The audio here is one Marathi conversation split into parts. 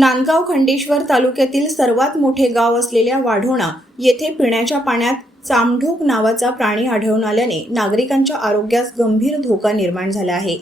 नांदगाव खंडेश्वर तालुक्यातील सर्वात मोठे गाव असलेल्या वाढोणा येथे पिण्याच्या पाण्यात चामढोक नावाचा प्राणी आढळून आल्याने नागरिकांच्या आरोग्यास गंभीर धोका निर्माण झाला आहे.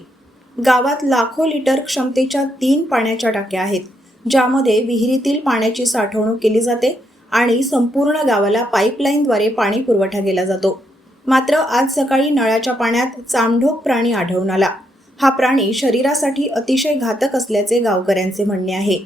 गावात लाखो लिटर क्षमतेच्या तीन पाण्याच्या टाक्या आहेत ज्यामध्ये विहिरीतील पाण्याची साठवणूक केली जाते आणि संपूर्ण गावाला पाईपलाईनद्वारे पाणी पुरवठा केला जातो. मात्र आज सकाळी नळाच्या पाण्यात चामढोक प्राणी आढळून आला. हा प्राणी शरीरासाठी अतिशय घातक असल्याचे गावकऱ्यांचे म्हणणे आहे.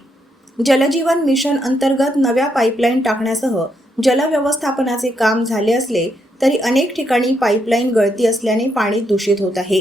जलजीवन मिशन अंतर्गत नव्या पाईपलाईन टाकण्यासह जलव्यवस्थापनाचे काम झाले असले तरी अनेक ठिकाणी पाईपलाईन गळती असल्याने पाणी दूषित होत आहे.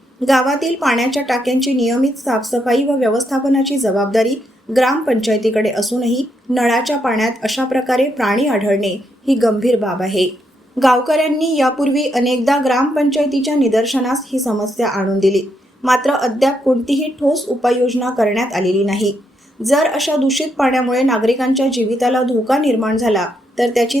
गावातील पाण्याच्या टाक्यांची नियमित साफसफाई व व्यवस्थापनाची जबाबदारी ग्रामपंचायतीकडे असूनही नळाच्या पाण्यात अशा प्रकारे प्राणी आढळणे ही गंभीर बाब आहे. गावकऱ्यांनी यापूर्वी अनेकदा ग्रामपंचायतीच्या निदर्शनास ही समस्या आणून दिली. मात्र अद्याप कोणतीही ठोस उपाययोजना करण्यात आलेली नाही. जर अशा दूषित पाण्यामुळे नागरिकांच्या जीविताला धोका निर्माण झाला तर त्याची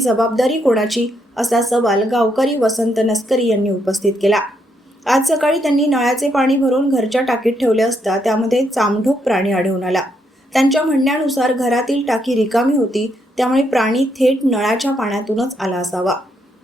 जबाबदारी कोणाची? असा सवाल गावकरी वसंत नस्करी यांनी उपस्थित केला. आज सकाळी त्यांनी नळाचे पाणी भरून घरच्या टाकीत ठेवले असता त्यामध्ये चामढोक प्राणी आढळून आला. त्यांच्या म्हणण्यानुसार घरातील टाकी रिकामी होती त्यामुळे प्राणी थेट नळाच्या पाण्यातूनच आला असावा.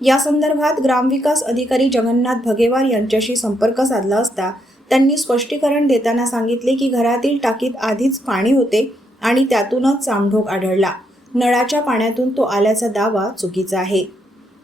या संदर्भात ग्रामविकास अधिकारी जगन्नाथ भगेवार यांच्याशी संपर्क साधला असता त्यांनी स्पष्टीकरण देताना सांगितले की घरातील टाकीत आधीच पाणी होते आणि त्यातूनच चामढोक आढळला. नळाच्या पाण्यातून तो आल्याचा दावा चुकीचा आहे.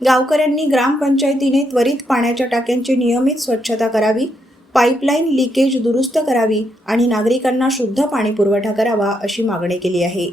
गावकऱ्यांनी ग्रामपंचायतीने त्वरित पाण्याच्या टाक्यांची नियमित स्वच्छता करावी पाईपलाईन लिकेज दुरुस्त करावी आणि नागरिकांना शुद्ध पाणी पुरवठा करावा अशी मागणी केली आहे.